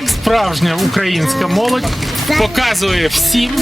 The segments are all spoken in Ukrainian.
Так справжня українська молодь показує всім,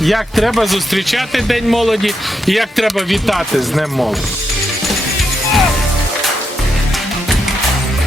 як треба зустрічати День молоді і як треба вітати з Днем молоді.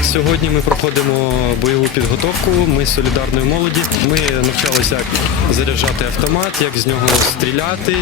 Сьогодні ми проходимо бойову підготовку. Ми з солідарної молоді. Ми навчалися, як заряджати автомат, як з нього стріляти,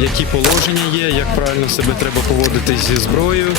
які положення є, як правильно себе треба поводити зі зброєю.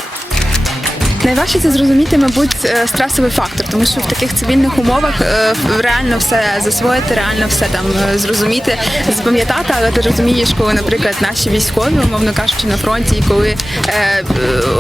Найважче це зрозуміти, мабуть, е, стресовий фактор, тому що в таких цивільних умовах е, реально все засвоїти, реально все там е, зрозуміти, запам'ятати. Але ти розумієш, коли, наприклад, наші військові, умовно кажучи, на фронті, і коли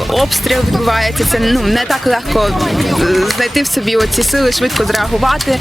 обстріл відбувається, це ну не так легко знайти в собі оці сили, швидко зреагувати.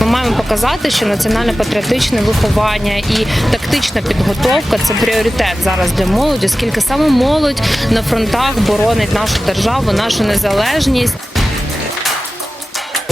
Ми маємо показати, що національно-патріотичне виховання і тактична підготовка це пріоритет зараз для молоді, оскільки саме молодь на фронтах боронить нашу державу, нашу незалежність.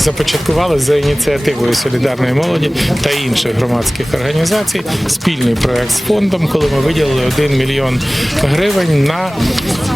Започаткували за ініціативою солідарної молоді та інших громадських організацій спільний проект з фондом, коли ми виділили 1 мільйон гривень на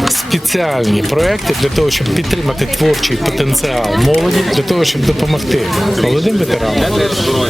спеціальні проекти для того, щоб підтримати творчий потенціал молоді, для того, щоб допомогти молодим ветеранам,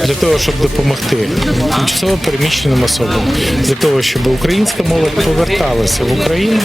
для того, щоб допомогти тимчасово переміщеним особам, для того, щоб українська молодь поверталася в Україну.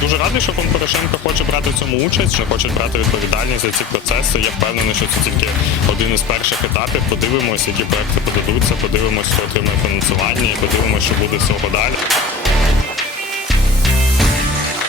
Дуже радий, що пан Порошенко хоче брати в цьому участь, що хоче брати відповідальність за ці процеси. Я впевнений, що це тільки один із перших етапів. Подивимося, які проекти подадуться, подивимося, хто отримає фінансування, і подивимося, що буде з цього далі.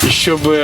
І щоб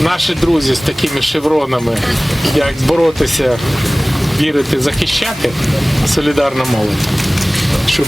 наші друзі з такими шевронами, як боротися, вірити, захищати, солідарна молодь, щоб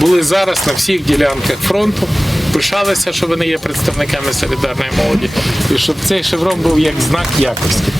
були зараз на всіх ділянках фронту, пишалися, що вони є представниками солідарної молоді, і щоб цей шеврон був як знак якості.